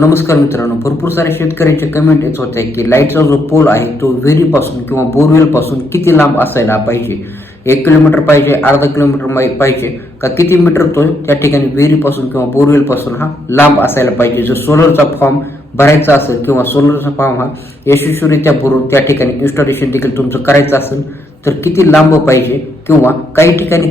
नमस्कार मित्रांनो भरपूर सारे शेतकऱ्यांचे कमेंट येत होते की लाईटचा जो पोल आहे तो विहिरीपासून किंवा बोरवेल पासून किती लांब असायला पाहिजे? एक किलोमीटर पाहिजे अर्धा किलोमीटर पाहिजे? का किती मीटर तो त्या ठिकाणी विहिरीपासून किंवा बोरवेल पासून हा लांब असायला पाहिजे? जर सोलरचा फॉर्म भरायचा असेल किंवा सोलरचा फॉर्म हा यशस्वीरित्या भरून त्या ठिकाणी इन्स्टॉलेशन देखील तुमचं करायचं असेल तर किती लांब पाहिजे किंवा काही ठिकाणी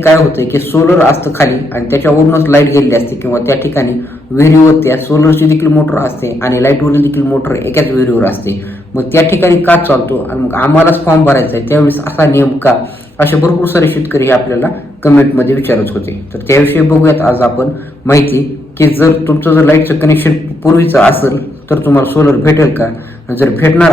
काय होतं की सोलर असतं खाली आणि त्याच्यावरूनच लाइट गेलेली असते किंवा त्या ठिकाणी विहिरीवर त्या सोलरची देखील मोटर असते आणि लाईटवरील देखील मोटर एकाच विहिरीवर असते. मग त्या ठिकाणी का चालतो आणि मग आम्हालाच फॉर्म भरायचा आहे त्यावेळेस असा नियम का? असे भरपूर सारे शेतकरी हे आपल्याला कमेंटमध्ये विचारत होते. तर त्याविषयी बघूयात आज आपण माहिती की जर तुमचं जर लाईटचं कनेक्शन पूर्वीचं असेल तर तुम्हाला सोलर भेटेल का? जर भेटणार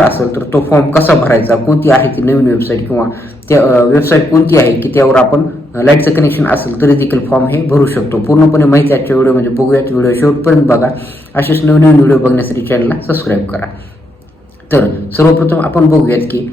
असेल तर तो फॉर्म कसा भरायचा? कोणती आहे ती नवीन वेबसाईट किंवा त्या वेबसाईट कोणती आहे की त्यावर आपण लाईटचं कनेक्शन असेल तरी देखील फॉर्म हे भरू शकतो. पूर्णपणे माहिती आजच्या व्हिडिओमध्ये म्हणजे बघूयात. व्हिडिओ शेवटपर्यंत बघा. असेच नवनवीन व्हिडिओ बघण्यासाठी चॅनलला सबस्क्राईब करा. तर सर्वप्रथम आपण बघूयात की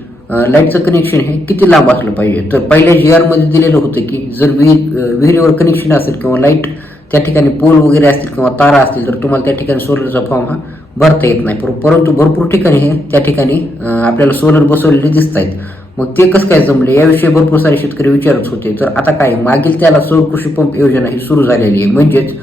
लाईटचं कनेक्शन हे किती लांब असलं पाहिजे? तर पहिल्या जी आरमध्ये दिलेलं होतं की जर विहीर विहिरीवर कनेक्शन असेल किंवा लाइट त्या ठिकाणी पोल वगैरे असतील किंवा तारा असतील तर तुम्हाला त्या ठिकाणी सोलरचा फॉर्म हा भरता येत नाही. पर- परंतु भरपूर ठिकाणी हे त्या ठिकाणी आपल्याला सोलर बसवलेले दिसत आहेत मग ते कसं काय जमले? याविषयी भरपूर सारे शेतकरी विचारत होते. तर आता काय? मागील त्याला सौर कृषी पंप योजना ही सुरू झालेली आहे. म्हणजेच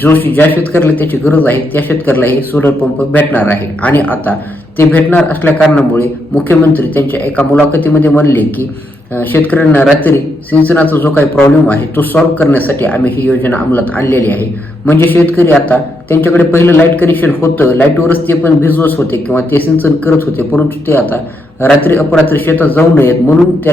जो ज्या शेतकऱ्याला त्याची गरज आहे त्या शेतकऱ्याला हे सोलर पंप भेटणार आहे. आणि आता ते भेटणार असल्या कारणामुळे मुख्यमंत्री त्यांच्या एका मुलाखतीमध्ये म्हणले की शेतकऱ्यांना रात्री सिंचनाचा जो काही प्रॉब्लेम आहे तो सॉल्व्ह करण्यासाठी आम्ही ही योजना अंमलात आणलेली आहे. म्हणजे शेतकरी आता त्यांच्याकडे पहिलं लाइट कनेक्शन होतं लाईटवरच ते पण भिजवत होते किंवा ते सिंचन करत होते परंतु ते आता रात्री अपरात्री शेतात जाऊ नयेत म्हणून त्या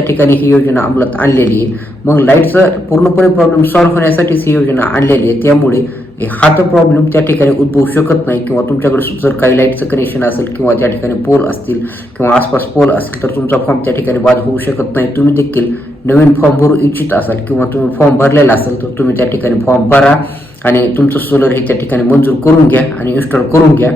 ठिकाणी ही योजना अंमलात आणलेली आहे. मग लाईटचा पूर्णपणे प्रॉब्लेम सॉल्व्ह होण्यासाठीच ही योजना आणलेली आहे. त्यामुळे हा तर प्रॉब्लेम त्या ठिकाणी उद्भवू शकत नाही किंवा तुमच्याकडे जर काही लाईटचं कनेक्शन असेल किंवा त्या ठिकाणी पोल असतील किंवा आसपास पोल असतील तर तुमचा फॉर्म त्या ठिकाणी बाद होऊ शकत नाही. तुम्ही देखील नवीन फॉर्म भरू इच्छित असाल किंवा तुम्ही फॉर्म भरलेला असेल तर तुम्ही त्या ठिकाणी फॉर्म भरा आणि तुमचं सोलर हे त्या ठिकाणी मंजूर करून घ्या आणि इन्स्टॉल करून घ्या.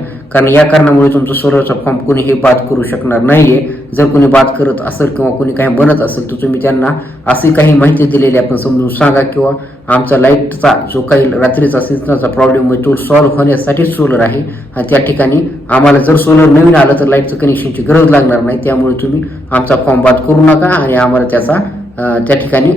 कारण या कारणामुळे तुमचं सोलरचा फॉर्म कोणी हे बाद करू शकणार नाही आहे जर कोणी बाद करत असेल किंवा कोणी काही बनत असेल तर तुम्ही त्यांना अशी काही माहिती दिलेली आपण समजून सांगा किंवा आमचा लाईटचा जो काही रात्रीचा सिस्टमचा प्रॉब्लेम आहे तो सॉल्व्ह होण्यासाठी सोलर आहे. आणि त्या ठिकाणी आम्हाला जर सोलर नवीन आलं तर लाईटचं कनेक्शनची गरज लागणार नाही. त्यामुळे तुम्ही आमचा फॉर्म बाद करू नका आणि आम्हाला त्याचा त्या ठिकाणी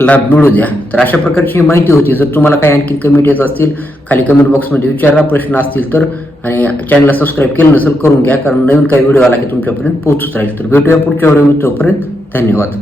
लाभ मिळू द्या. तर अशा प्रकारची ही माहिती होती. जर तुम्हाला काही आणखी कमेंट येत असतील खाली कमेंट बॉक्समध्ये विचारा प्रश्न असतील तर आणि चॅनलला सबस्क्राईब केलं नसेल करून घ्या. कारण नवीन काही व्हिडिओ आला की तुमच्यापर्यंत पोहोचत राहील. तर भेटूया पुढच्या व्हिडिओ तोपर्यंत धन्यवाद.